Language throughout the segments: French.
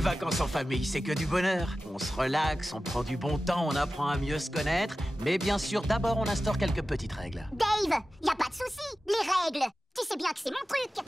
Les vacances en famille, c'est que du bonheur. On se relaxe, on prend du bon temps, on apprend à mieux se connaître. Mais bien sûr, d'abord, on instaure quelques petites règles. Dave, y a pas de souci. Les règles, tu sais bien que c'est mon truc.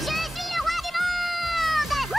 Je suis le roi du monde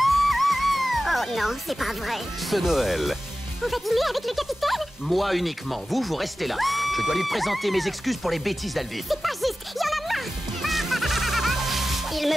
Oh non, c'est pas vrai. Ce Noël, On va dîner avec le capitaine? Moi uniquement, vous, vous restez là. Je dois lui présenter mes excuses pour les bêtises d'Alvin. C'est pas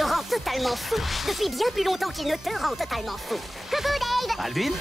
Rend totalement fou. Depuis bien plus longtemps qu'il ne te rend totalement fou. Coucou Dave Alvin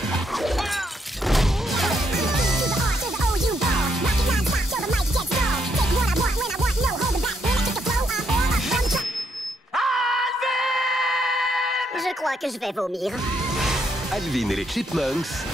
Je crois que je vais vomir. Alvin et les Chipmunks,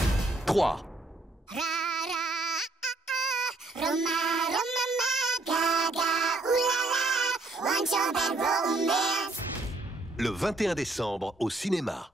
3. Le 21 décembre au cinéma.